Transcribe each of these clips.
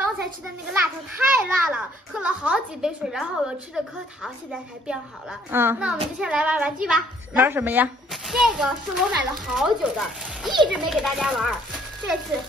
刚才吃的那个辣条太辣了，喝了好几杯水，然后我吃的颗糖，现在才变好了。嗯，那我们就先来玩玩具吧。玩什么呀？这个是我买了好久的，一直没给大家玩，这次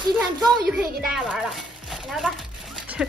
今天终于可以给大家玩了。来吧，这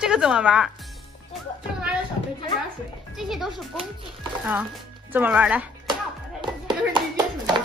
这个怎么玩？这个这个拿着小杯接点水，这些都是工具。啊，怎么玩来？就是你接水吗？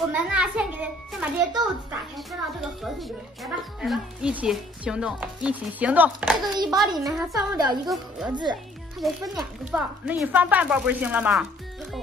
我们呢，先给先把这些豆子打开，放到这个盒子里面。来吧，来吧。一起行动，一起行动。这个一包里面还放不了一个盒子，它得分两个放。那你放半包不是行了吗？哦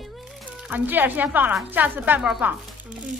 啊，你这样先放了，下次半包放。嗯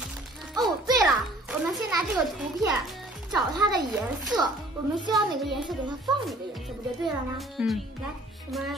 哦，对了，我们先拿这个图片找它的颜色，我们需要哪个颜色给它放哪个颜色，不就对了吗？嗯，来，我们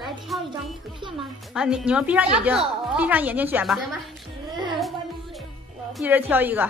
来挑一张图片吗？啊，你你们闭上眼睛，闭上眼睛选吧，行吧，一人挑一个。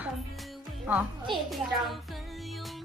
啊这张，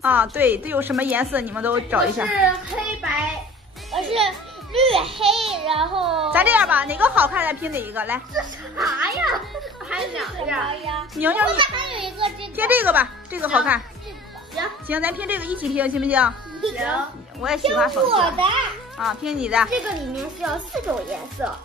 啊，对，都有什么颜色你们都找一下我。是黑白，我是绿黑，然后咱这样吧，哪个好看咱拼哪一个。来，这啥呀？还有两个呀。呀？宁宁你还有一个这拼这个吧，这个好看。行行，咱拼这个一起拼，行不行？行，我也喜欢粉色我的。啊，拼你的。这个里面需要四种颜色，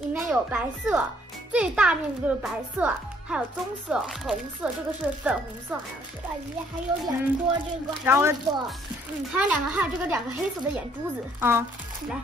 里面有白色，最大面积就是白色，还有棕色、红色，这个是粉红色，好像是。大姨还有两颗这个然后黑色，嗯，还有两个，还有这个两个黑色的眼珠子，啊，来，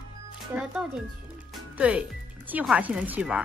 给它倒进去。对，计划性的去玩。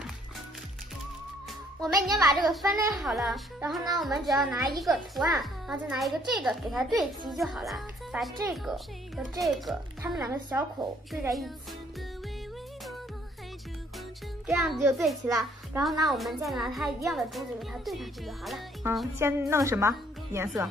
我们已经把这个分类好了，然后呢，我们只要拿一个图案，然后再拿一个这个给它对齐就好了。把这个和这个，它们两个小口对在一起，这样子就对齐了。然后呢，我们再拿它一样的珠子给它对上去就好了。嗯，先弄什么颜色？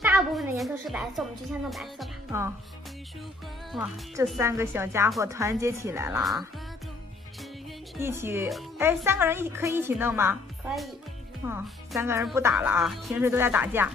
大部分的颜色是白色，我们就先弄白色吧。嗯，哇，这三个小家伙团结起来了啊！一起，哎，三个人一可以一起弄吗？可以。嗯，三个人不打了啊，平时都在打架。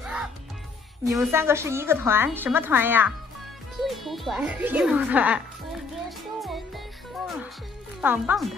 你们三个是一个团，什么团呀？拼图团。拼图团，我别说我哇，棒棒的。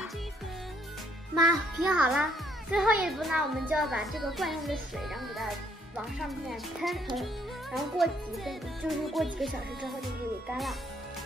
妈，拼好了。最后一步呢，我们就要把这个灌上的水，然后给它往上面喷喷，然后过几分，就是过几个小时之后就可以干了。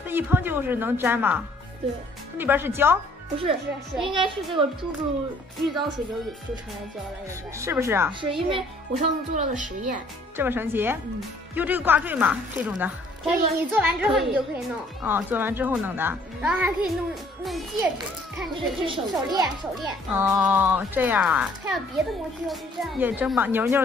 它一喷就是能粘吗？对，它里边是胶，不是，是是应该是这个注入遇到水就就成了胶了，应该。是不是啊？是因为我上次做了个实验，这么神奇？嗯，用这个挂坠嘛？这种的？可以，你做完之后你就可以弄，哦，做完之后弄的。然后还可以弄弄戒指，看这个是是手手链，手链，哦，这样啊，还有别的模具哦，就这样。也真棒。牛牛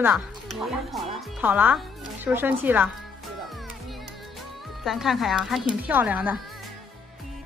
呢？跑了跑了，跑了？是不是生气了？知道。咱看看呀，还挺漂亮的。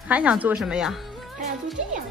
还想做什么呀？哎呀，做这样。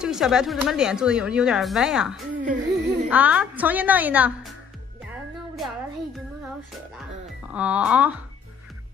这个小白兔怎么脸做的有有点歪呀？嗯，啊，重新弄一弄。呀，弄不了了，它已经弄上水了。嗯，哦，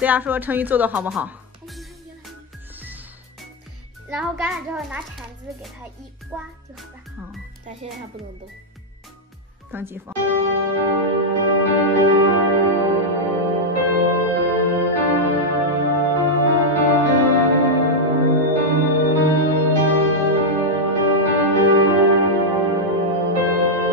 大家说成语做的好不好？然后干了之后拿铲子给它一刮就好了。嗯，但现在还不能动。等几分？